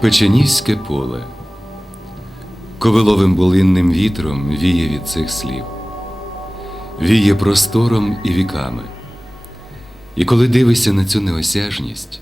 Печенівське поле. Ковиловим болинним вітром віє від цих слів, віє простором і віками. І коли дивишся на цю неосяжність,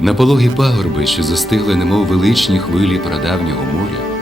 на пологі пагорби, що застигли, немов величні хвилі прадавнього моря,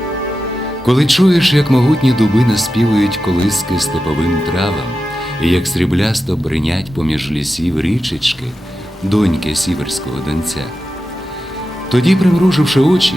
коли чуєш, як могутні дуби наспівують колиски степовим травам, і як сріблясто бринять поміж лісів річечки, доньки сіверського донця. Тоді, примруживши очі,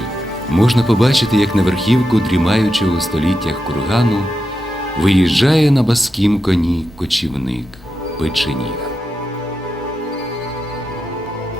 можна побачити, як на верхівку дрімаючого у століттях кургану виїжджає на баскім коні кочівник печеніг.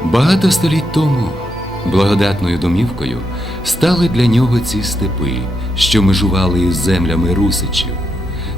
Багато століть тому благодатною домівкою стали для нього ці степи, що межували із землями русичів,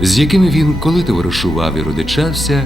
з якими він коли товаришував і родичався,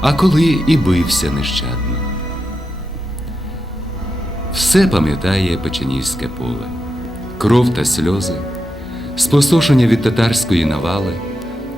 а коли і бився нещадно. Все пам'ятає Печенівське поле, кров та сльози, спустошення від татарської навали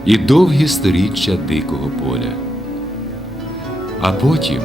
і довгі сторіччя дикого поля. А потім,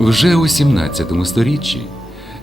вже у 17 сторіччі,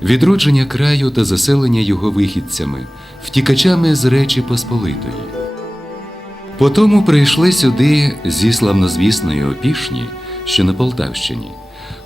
відродження краю та заселення його вихідцями, втікачами з Речі Посполитої. Потому прийшли сюди зі славнозвісної опішні, що на Полтавщині,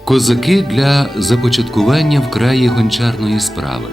козаки для започаткування в краї гончарної справи.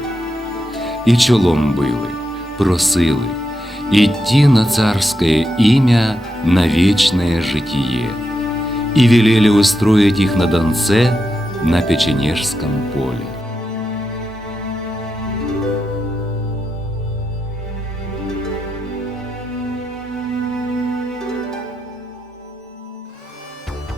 І чолом били, просили, идти на царское имя на вечное житие, и велели устроить их на Донце на Печенежском поле.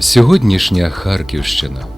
Сьогоднішня Харківщина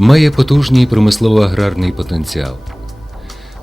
має потужний промислово-аграрний потенціал.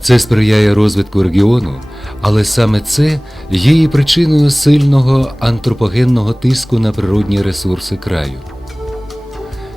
Це сприяє розвитку регіону, але саме це є і причиною сильного антропогенного тиску на природні ресурси краю.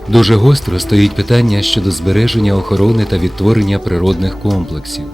Дуже гостро стоїть питання щодо збереження охорони та відтворення природних комплексів,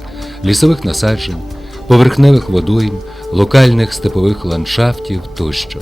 лісових насаджень, поверхневих водойм, локальних степових ландшафтів тощо.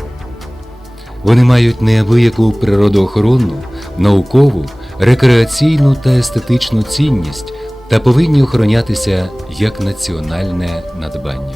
Вони мають неабияку природоохоронну, наукову, рекреаційну та естетичну цінність та повинні охоронятися як національне надбання.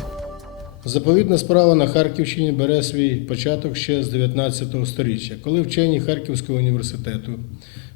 Заповідна справа на Харківщині бере свій початок ще з 19 століття, коли вчені Харківського університету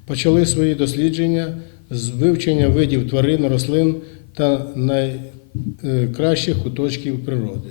почали свої дослідження з вивчення видів тварин, рослин та найкращих куточків природи.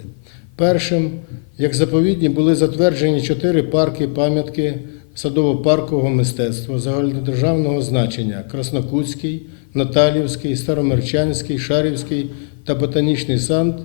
Першим, як заповідні, були затверджені чотири парки пам'ятки садово-паркового мистецтва загальнодержавного значення Краснокутський, Наталівський, Старомерчанський, Шарівський та Ботанічний сад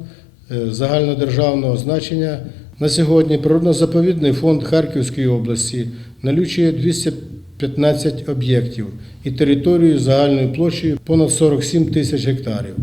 е, загальнодержавного значення. На сьогодні природно-заповідний фонд Харківської області налічує 215 об'єктів і територію загальною площею понад 47 тисяч гектарів,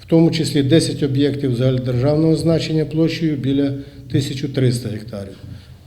в тому числі 10 об'єктів загальнодержавного значення площею біля 1300 гектарів.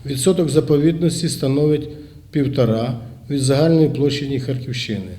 Відсоток заповідності становить півтора від загальної площі Харківщини,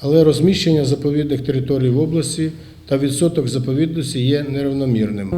але розміщення заповідних територій в області та відсоток заповідності є нерівномірним.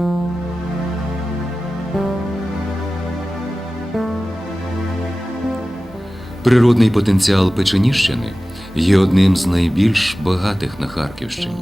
Природний потенціал Печеніщини є одним з найбільш багатих на Харківщині.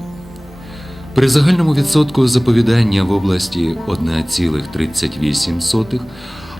При загальному відсотку заповідання в області 1,38,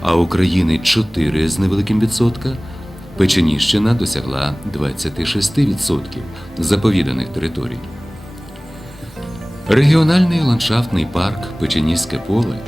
а України 4 з невеликим відсотка, Печеніщина досягла 26% заповіданих територій. Регіональний ландшафтний парк Печеніське поле,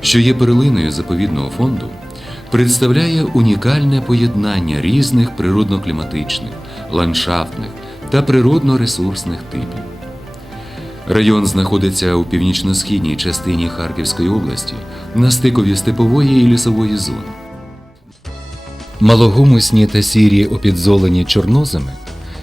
що є перлиною заповідного фонду, представляє унікальне поєднання різних природно-кліматичних, ландшафтних та природно-ресурсних типів. Район знаходиться у північно-східній частині Харківської області на стикові степової і лісової зон. Малогумусні та сірі опідзолені чорноземи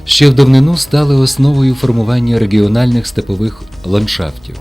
ще в давнину стали основою формування регіональних степових ландшафтів.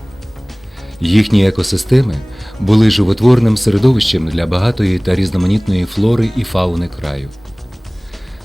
Їхні екосистеми були животворним середовищем для багатої та різноманітної флори і фауни краю.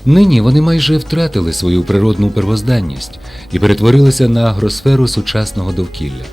Нині вони майже втратили свою природну первозданність і перетворилися на агросферу сучасного довкілля.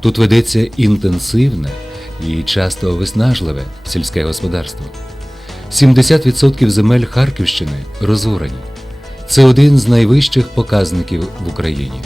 Тут ведеться інтенсивне і часто виснажливе сільське господарство. 70% земель Харківщини розорані. Це один з найвищих показників в Україні.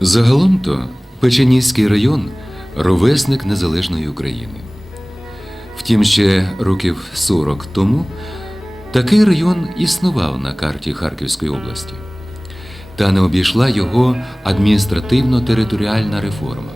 Загалом то Печеніський район ровесник незалежної України. Втім, ще років 40 тому такий район існував на карті Харківської області. Та не обійшла його адміністративно-територіальна реформа.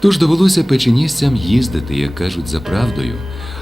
Тож довелося печеністям їздити, як кажуть, за правдою,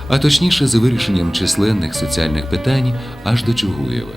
а точніше за вирішенням численних соціальних питань аж до Чугуєва.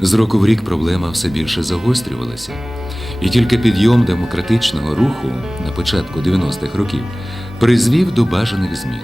З року в рік проблема все більше загострювалася, і тільки підйом демократичного руху на початку 90-х років призвів до бажаних змін.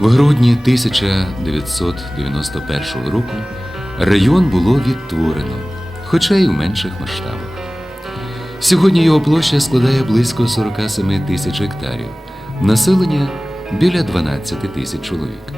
В грудні 1991 року район було відтворено, хоча й у менших масштабах. Сьогодні його площа складає близько 47 тисяч гектарів, населення біля 12 тисяч чоловік.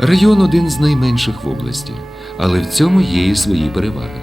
Район один з найменших в області, але в цьому є і свої переваги.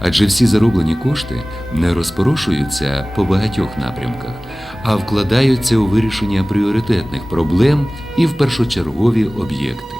Адже всі зароблені кошти не розпорошуються по багатьох напрямках, а вкладаються у вирішення пріоритетних проблем і в першочергові об'єкти.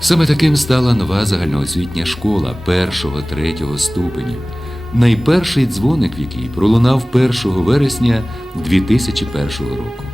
Саме таким стала нова загальноосвітня школа першого-третього ступенів, найперший дзвоник в якій пролунав 1 вересня 2001 року.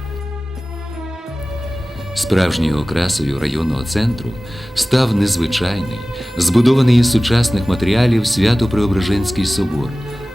Справжньою окрасою районного центру став незвичайний, збудований із сучасних матеріалів Свято-Преображенський собор,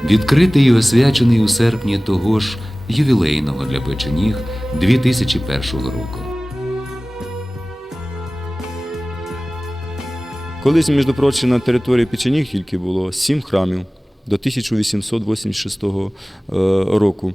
відкритий і освячений у серпні того ж ювілейного для печеніг 2001 року. Колись, між прочим, на території Печеніг тільки було сім храмів до 1886 е, року.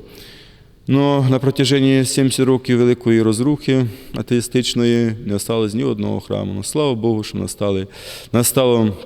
Но на протяженні 70 років великої розрухи атеїстичної не осталось ні одного храму. Ну, слава Богу, що настали. Настало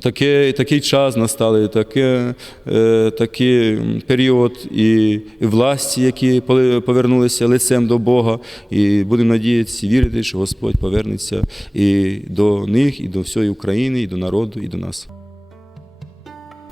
таке, такий час, настали таке, е, такий період і, і власті, які повернулися лицем до Бога. І будемо надіятися вірити, що Господь повернеться і до них, і до всієї України, і до народу, і до нас.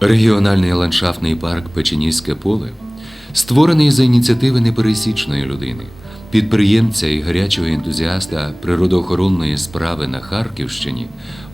Регіональний ландшафтний парк Печенізьке поле створений за ініціативи непересічної людини, підприємця і гарячого ентузіаста природоохоронної справи на Харківщині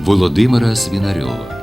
Володимира Свінарьова.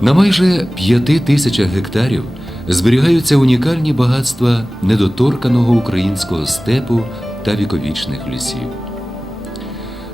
На майже п'яти тисячах гектарів зберігаються унікальні багатства недоторканого українського степу та віковічних лісів.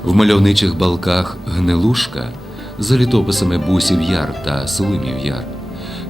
В мальовничих балках Гнилушка за літописами Бусів Яр та Соломів Яр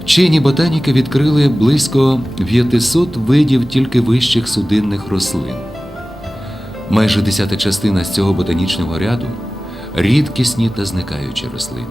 вчені ботаніки відкрили близько 500 видів тільки вищих судинних рослин. Майже десята частина з цього ботанічного ряду рідкісні та зникаючі рослини.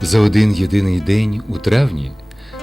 За один єдиний день у травні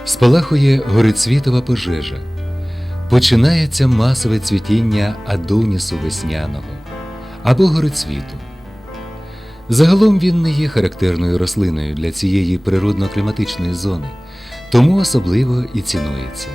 спалахує горицвітова пожежа. Починається масове цвітіння адонісу весняного або горицвіту. Загалом він не є характерною рослиною для цієї природно-кліматичної зони, тому особливо і цінується.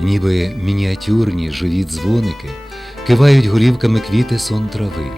Ніби мініатюрні живі дзвоники кивають голівками квіти сон трави.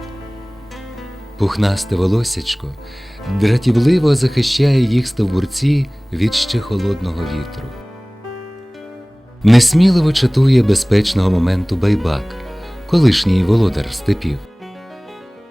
Пухнасте волосячко дратівливо захищає їх стовбурці від ще холодного вітру. Несміливо чатує безпечного моменту байбак, колишній володар степів.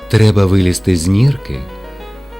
Треба вилізти з нірки,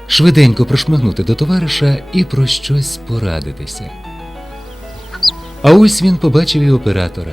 швиденько прошмигнути до товариша і про щось порадитися. А ось він побачив і оператора.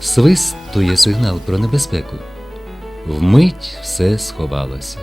Свист то є сигнал про небезпеку. Вмить все сховалося.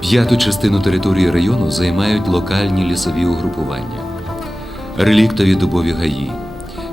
П'яту частину території району займають локальні лісові угрупування, реліктові дубові гаї,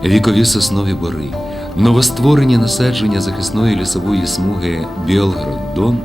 вікові соснові бори, новостворені насадження захисної лісової смуги Білгород-Дон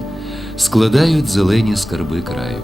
складають зелені скарби краю.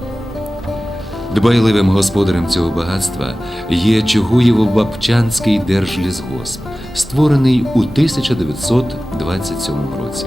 Дбайливим господарем цього багатства є Чугуєво-Бабчанський держлісгосп, створений у 1927 році.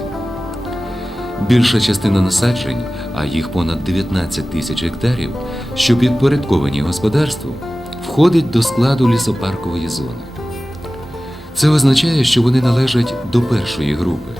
Більша частина насаджень, а їх понад 19 тисяч гектарів, що підпорядковані господарству, входить до складу лісопаркової зони. Це означає, що вони належать до першої групи,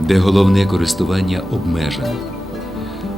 де головне користування обмежене.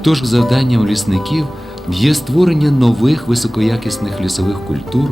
Тож завданням лісників є створення нових високоякісних лісових культур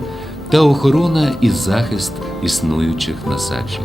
та охорона і захист існуючих насаджень.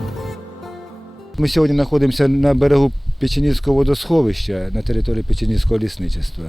Ми сьогодні знаходимося на берегу Печеніцького водосховища на території Печеніцького лісничества,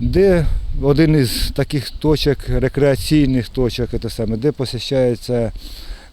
де один із таких точок, рекреаційних точок, це саме, де посещається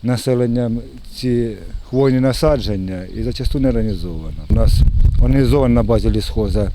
населенням ці хвойні насадження і зачасту не організовано. У нас організовано на базі лісхоза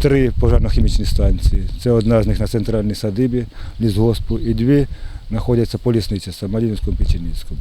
три пожежно-хімічні станції. Це одна з них на центральній садибі лісгоспу і дві знаходяться по лісничеству Малінівському Печеніцькому.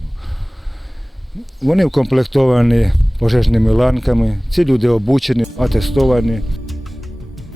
Вони вкомплектовані пожежними ланками. Ці люди обучені, атестовані.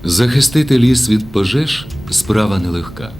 Захистити ліс від пожеж справа нелегка.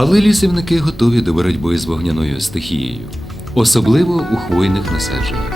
Але лісівники готові до боротьби з вогняною стихією, особливо у хвойних насадженнях.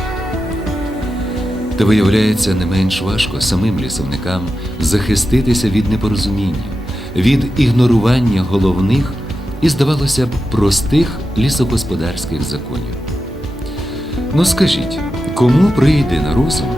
Та виявляється не менш важко самим лісівникам захиститися від непорозуміння, від ігнорування головних і, здавалося б, простих лісогосподарських законів. Ну скажіть, кому прийде на розум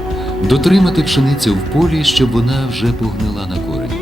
дотримати пшеницю в полі, щоб вона вже погнила на корень,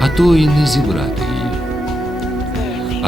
а то і не зібрати її?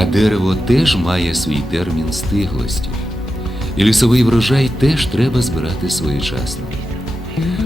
А дерево теж має свій термін стиглості, і лісовий врожай теж треба збирати своєчасно.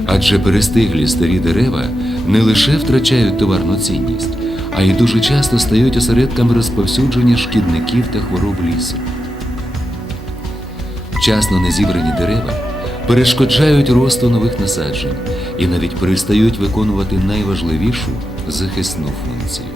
Адже перестиглі старі дерева не лише втрачають товарну цінність, а й дуже часто стають осередками розповсюдження шкідників та хвороб лісу. Вчасно незібрані дерева перешкоджають росту нових насаджень і навіть перестають виконувати найважливішу захисну функцію.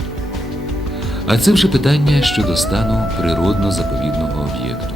А це вже питання щодо стану природно-заповідного об'єкту.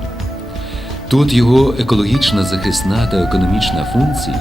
Тут його екологічна захисна та економічна функції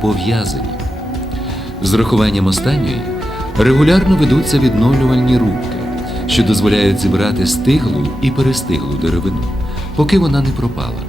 пов'язані. З рахуванням останньої регулярно ведуться відновлювальні рубки, що дозволяють зібрати стиглу і перестиглу деревину, поки вона не пропала.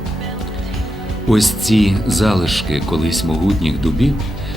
Ось ці залишки колись могутніх дубів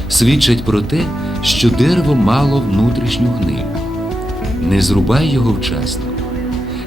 свідчать про те, що дерево мало внутрішню гниль. Не зрубай його вчасно.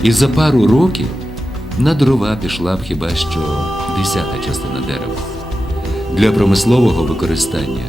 І за пару років на дрова пішла б хіба що десята частина дерева. Для промислового використання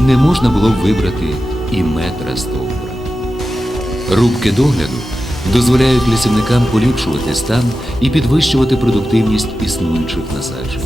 не можна було б вибрати і метра стовбура. Рубки догляду дозволяють лісівникам поліпшувати стан і підвищувати продуктивність існуючих насаджень.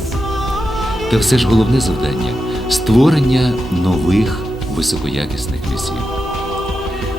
Та все ж головне завдання створення нових високоякісних лісів.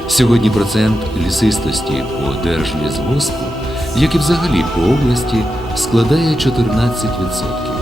Сьогодні процент лісистості по Держлісгоспу, як і взагалі по області, складає 14%.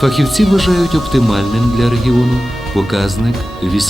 Фахівці вважають оптимальним для регіону показник 18-20.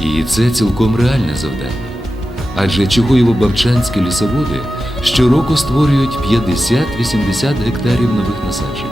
І це цілком реальне завдання. Адже Чугуєво-Бабчанські лісоводи щороку створюють 50-80 гектарів нових насаджень.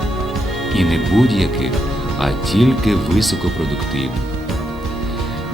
І не будь-яких, а тільки високопродуктивних.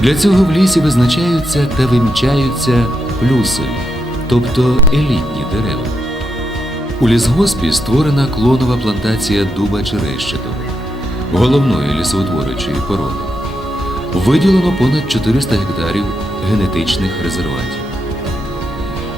Для цього в лісі визначаються та вимічаються плюсові, тобто елітні дерева. У лісгоспі створена клонова плантація дуба черещатого, головної лісоутворюючої породи. Виділено понад 400 гектарів генетичних резерватів.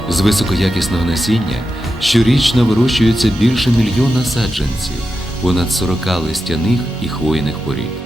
З високоякісного насіння щорічно вирощується більше мільйона саджанців, понад 40 листяних і хвойних порід.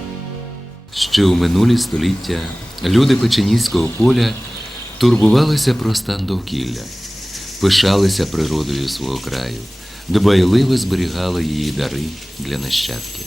Ще у минулі століття люди Печеніського поля турбувалися про стан довкілля, пишалися природою свого краю, дбайливо зберігали її дари для нащадків.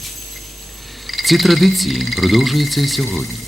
Ці традиції продовжуються і сьогодні.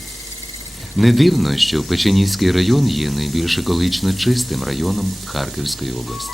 Не дивно, що Печеніський район є найбільш екологічно чистим районом Харківської області.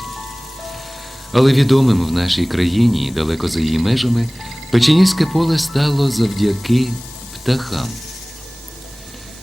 Але відомим в нашій країні і далеко за її межами Печеніське поле стало завдяки птахам.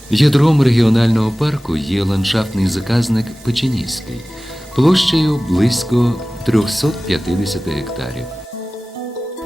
Ядром регіонального парку є ландшафтний заказник Печеніський площею близько 350 гектарів.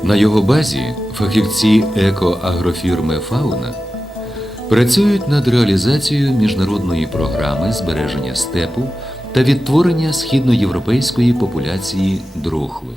На його базі фахівці екоагрофірми Фауна працюють над реалізацією міжнародної програми збереження степу та відтворення східноєвропейської популяції дрохви.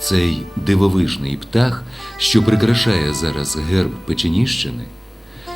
Цей дивовижний птах, що прикрашає зараз герб Печеніщини,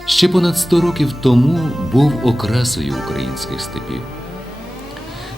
ще понад 100 років тому був окрасою українських степів.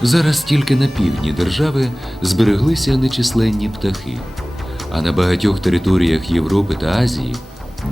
Зараз тільки на півдні держави збереглися нечисленні птахи, а на багатьох територіях Європи та Азії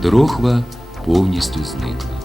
дрохва повністю зникла.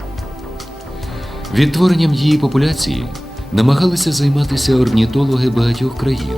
Відтворенням її популяції намагалися займатися орнітологи багатьох країн,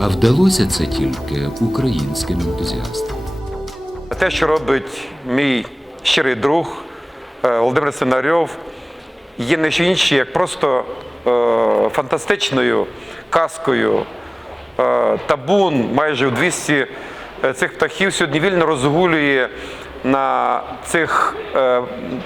а вдалося це тільки українським ентузіастам. Те, що робить мій щирий друг е, Володимир Синарьов, є не що інше, як просто е, фантастичною казкою. Е, табун майже у 200 е, цих птахів сьогодні вільно розгулює на цих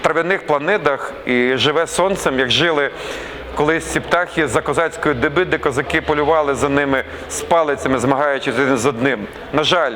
трав'яних планетах і живе сонцем, як жили колись ці птахи за козацької доби, де козаки полювали за ними з палицями, змагаючись один з одним. На жаль,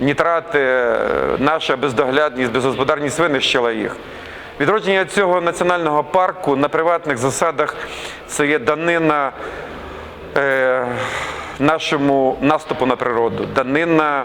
нітрати, е, наша бездоглядність, безгосподарність винищила їх. Відродження цього національного парку на приватних засадах це є данина е, нашому наступу на природу, данина,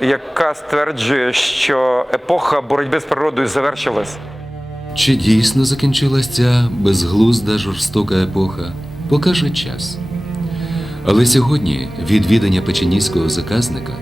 яка стверджує, що епоха боротьби з природою завершилась. Чи дійсно закінчилась ця безглузда жорстока епоха, покаже час. Але сьогодні відвідання печеніського заказника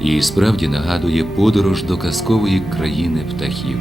і справді нагадує подорож до казкової країни птахів.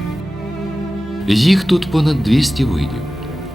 Їх тут понад 200 видів,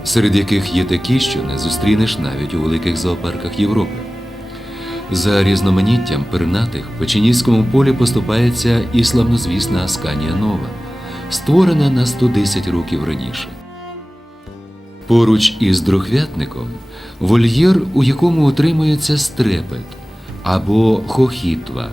серед яких є такі, що не зустрінеш навіть у великих зоопарках Європи. За різноманіттям пернатих в печеніському полі поступається і славнозвісна Асканія Нова, створена на 110 років раніше. Поруч із дрохвятником вольєр, у якому утримується стрепет або хохітва,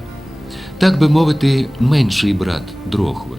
так би мовити, менший брат дрохви.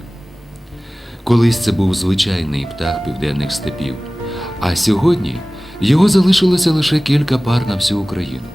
Колись це був звичайний птах південних степів, а сьогодні його залишилося лише кілька пар на всю Україну.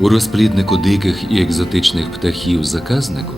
У розпліднику диких і екзотичних птахів заказнику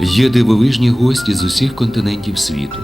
є дивовижні гості з усіх континентів світу,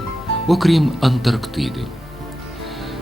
окрім Антарктиди.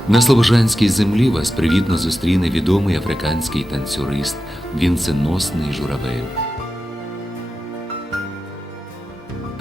На Слобожанській землі вас привітно зустріне відомий африканський танцюрист, вінценосний журавель.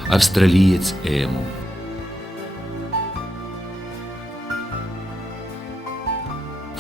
Австралієць Ему.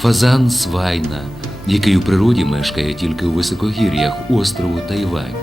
Фазан свайна, який у природі мешкає тільки у високогір'ях острову Тайвань,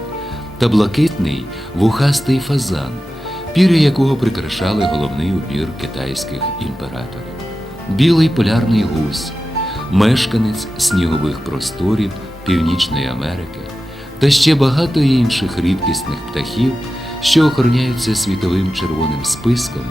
та блакитний вухастий фазан, пір'я якого прикрашали головний убір китайських імператорів, білий полярний гусь, мешканець снігових просторів Північної Америки та ще багато інших рідкісних птахів, що охороняються світовим червоним списком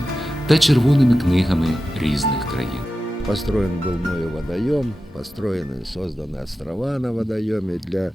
та червоними книгами різних країн. Построен был мой водоем, построены и созданы острова на водоеме для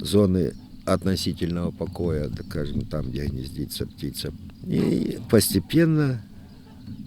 зоны относительного покоя, скажем, там, где гнездится птица. И постепенно,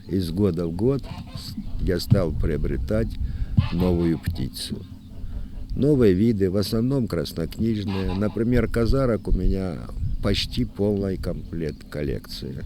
из года в год, я стал приобретать новую птицу. Новые виды, в основном краснокнижные. Например, казарок у меня почти полный комплект коллекции.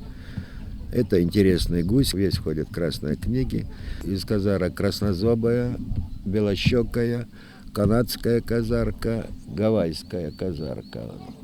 Это интересный гусь, весь входит в красные книги. Из казарок краснозобая, белощекая, канадская казарка, гавайская казарка.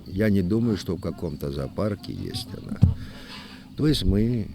Я не думаю, что в каком-то зоопарке есть она. То есть мы,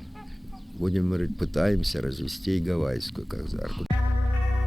будем говорить, пытаемся развести и гавайскую казарку.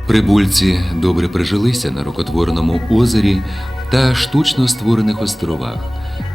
Прибульці добре прижилися на рукотворному озері та штучно створених островах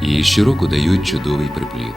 і щороку дають чудовий приплід.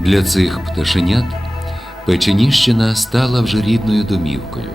Для цих пташенят Печеніщина стала вже рідною домівкою.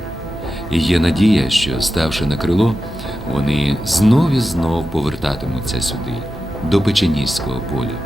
І є надія, що, ставши на крило, вони знов і знов повертатимуться сюди, до Печеніського поля.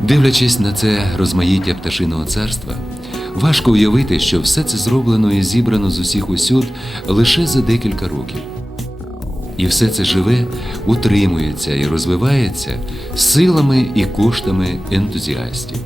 Дивлячись на це розмаїття пташиного царства, важко уявити, що все це зроблено і зібрано з усіх усюд лише за декілька років. І все це живе, утримується і розвивається силами і коштами ентузіастів.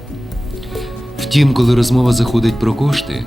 Втім, коли розмова заходить про кошти,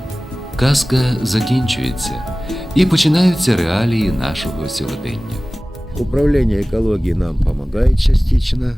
казка закінчується і починаються реалії нашого сьогодення. Управление экологии нам помогает частично,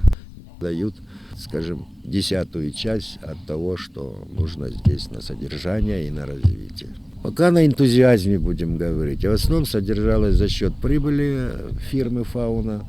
дают, скажем, десятую часть от того, что нужно здесь на содержание и на развитие. Пока на энтузиазме будем говорить. А в основном содержалось за счет прибыли фирмы «Фауна».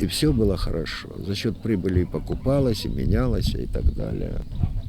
И все было хорошо. За счет прибыли и покупалось, и менялось, и так далее.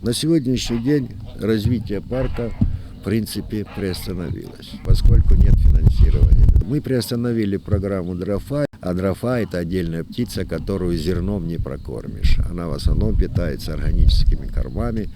На сегодняшний день развитие парка в принципе приостановилось, поскольку нет финансирования. Мы приостановили программу «Дрофа», а дрофа – это отдельная птица, которую зерном не прокормишь. Она в основном питается органическими кормами.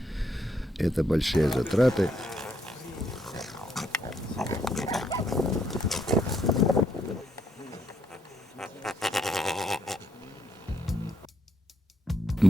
Это большие затраты.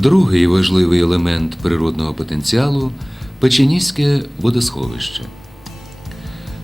Другий важливий елемент природного потенціалу Печеніське водосховище.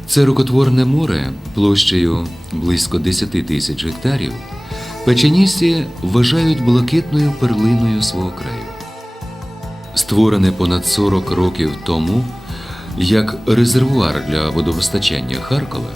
Це рукотворне море площею близько 10 тисяч гектарів. Печеністі вважають блакитною перлиною свого краю. Створене понад 40 років тому як резервуар для водопостачання Харкова,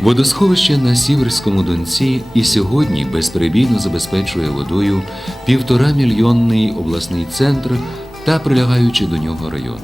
водосховище на Сіверському Донці і сьогодні безперебійно забезпечує водою півтора мільйонний обласний центр та прилягаючи до нього райони.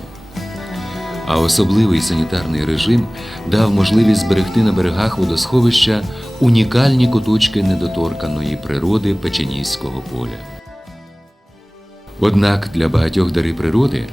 А особливий санітарний режим дав можливість зберегти на берегах водосховища унікальні куточки недоторканої природи Печеніського поля. Однак для багатьох дари природи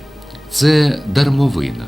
це дармовина,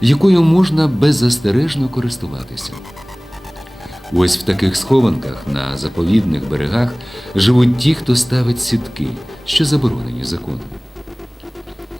якою можна беззастережно користуватися. Ось в таких схованках на заповідних берегах живуть ті, хто ставить сітки, що заборонені законом.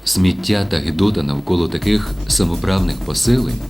Сміття та гидота навколо таких самоправних поселень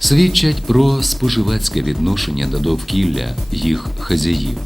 свідчать про споживацьке відношення до довкілля їх хазяїв.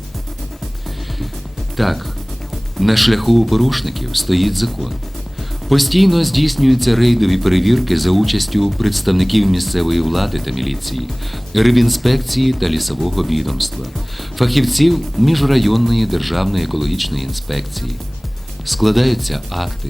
Так, на шляху порушників стоїть закон. Постійно здійснюються рейдові перевірки за участю представників місцевої влади та міліції, рибінспекції та лісового відомства, фахівців міжрайонної державної екологічної інспекції. Складаються акти,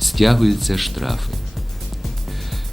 стягуються штрафи.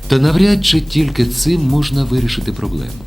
Та навряд чи тільки цим можна вирішити проблему.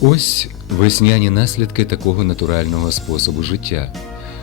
Ось весняні наслідки такого натурального способу життя,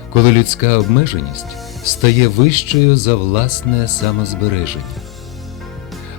коли людська обмеженість стає вищою за власне самозбереження.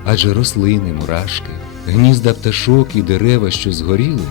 Адже рослини, мурашки, гнізда пташок і дерева, що згоріли,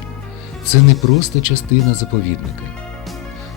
це не просто частина заповідника,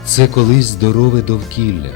це колись здорове довкілля,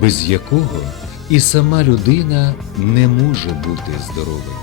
без якого і сама людина не може бути здоровою.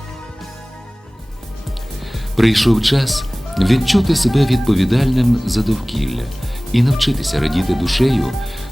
Прийшов час відчути себе відповідальним за довкілля і навчитися радіти душею,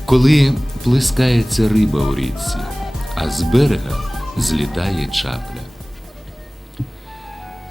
коли плескається риба у річці, а з берега злітає чапля.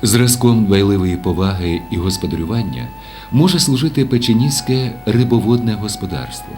Зразком дбайливої поваги і господарювання може служити печеніське рибоводне господарство.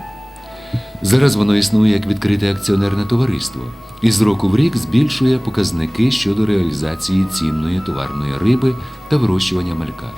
Зараз воно існує як відкрите акціонерне товариство і з року в рік збільшує показники щодо реалізації цінної товарної риби та вирощування малька.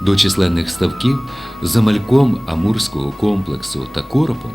До численних ставків за мальком Амурського комплексу та коропом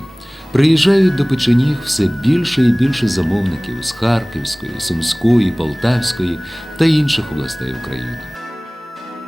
приїжджають до печеніг все більше і більше замовників з Харківської, Сумської, Полтавської та інших областей України.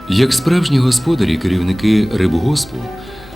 Як справжні господарі керівники рибгоспу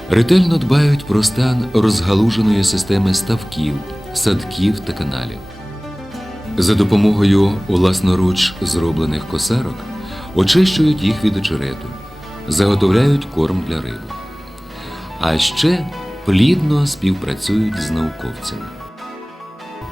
ретельно дбають про стан розгалуженої системи ставків, садків та каналів. За допомогою власноруч зроблених косарок очищують їх від очерету, заготовляють корм для риби. А ще плідно співпрацюють з науковцями.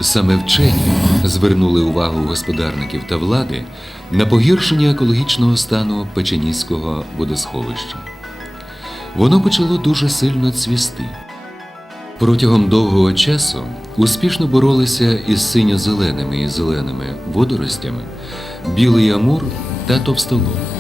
Саме вчені звернули увагу господарників та влади на погіршення екологічного стану Печеніського водосховища. Воно почало дуже сильно цвісти. Протягом довгого часу успішно боролися із синьо-зеленими і зеленими водоростями білий амур та товстолоб.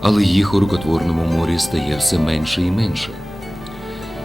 Але їх у рукотворному морі стає все менше і менше.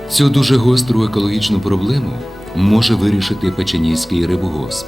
Цю дуже гостру екологічну проблему може вирішити Печеніський рибогосп.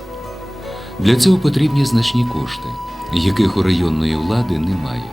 Для цього потрібні значні кошти, яких у районної влади немає.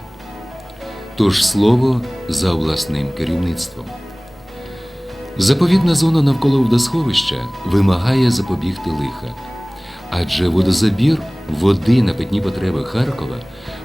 Тож слово за обласним керівництвом. Заповідна зона навколо водосховища вимагає запобігти лиха, адже водозабір води на питні потреби Харкова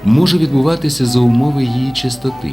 може відбуватися за умови її чистоти,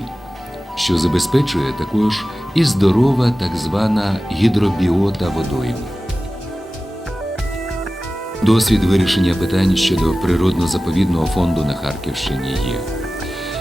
що забезпечує також і здорова так звана гідробіота водойми. Досвід вирішення питань щодо природно-заповідного фонду на Харківщині є.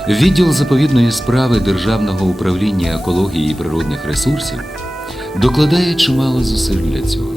Відділ заповідної справи Державного управління екології і природних ресурсів докладає чимало зусиль для цього.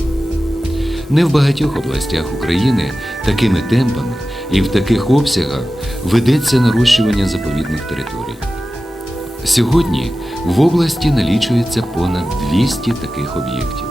Не в багатьох областях України такими темпами і в таких обсягах ведеться нарощування заповідних територій. Сьогодні в області налічується понад 200 таких об'єктів.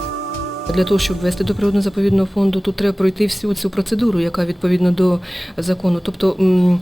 Для того, щоб ввести до природно-заповідного фонду, тут треба пройти всю цю процедуру, яка відповідно до закону. Тобто е,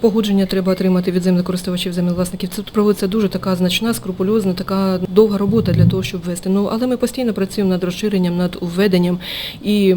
погодження треба отримати від землекористувачів, землевласників. Це проводиться дуже така значна, скрупульозна, така довга робота для того, щоб ввести. Ну але ми постійно працюємо над розширенням, над введенням. І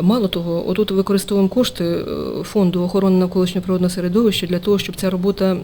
мало того, отут використовуємо кошти е, фонду охорони навколишнього природного середовища для того, щоб ця робота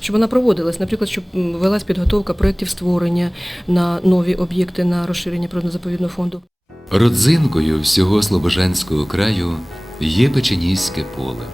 щоб вона проводилась. Наприклад, щоб велась підготовка проєктів створення на нові об'єкти на розширення природно-заповідного фонду. Родзинкою всього Слобожанського краю є Печенізьке поле,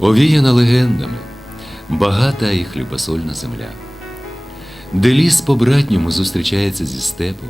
овіяна легендами, багата і хлібосольна земля, де ліс по-братньому зустрічається зі степом,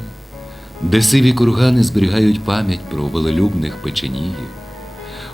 де сиві кургани зберігають пам'ять про волелюбних печенігів,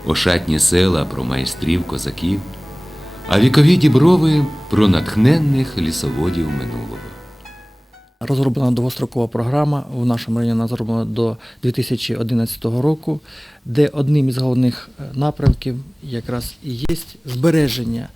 ошатні села про майстрів козаків, а вікові діброви про натхненних лісоводів минулого. Розроблена довгострокова програма в нашому районі вона зроблена до 2011 року, де одним із головних е, напрямків якраз і є збереження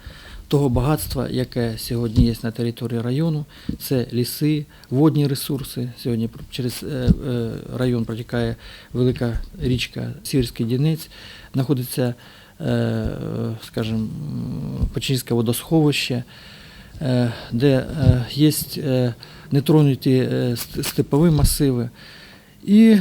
того багатства, яке сьогодні є на території району. Це ліси, водні ресурси. Сьогодні через е, е, район протікає велика річка Сірський Дінець, знаходиться, скажімо, Печінське водосховище де є нетронуті е, ст- степові масиви. І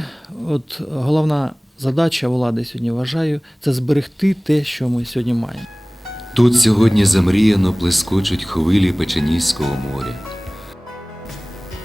от головна задача влади сьогодні вважаю це зберегти те, що ми сьогодні маємо. Тут сьогодні замріяно плескочуть хвилі Печеніського моря.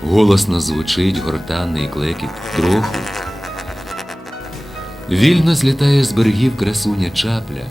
Голосно звучить гортанний клекіт троху. Вільно злітає з берегів красуня чапля,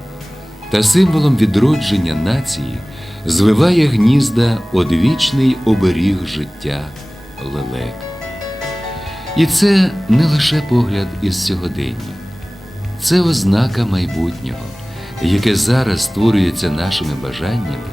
та символом відродження нації звиває гнізда одвічний оберіг життя лелек. І це не лише погляд із сьогодення, це ознака майбутнього, яке зараз створюється нашими бажаннями,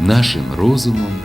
нашим розумом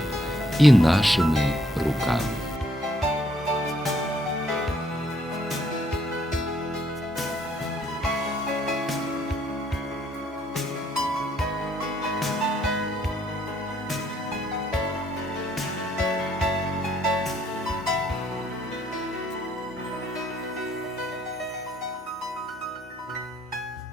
і нашими руками.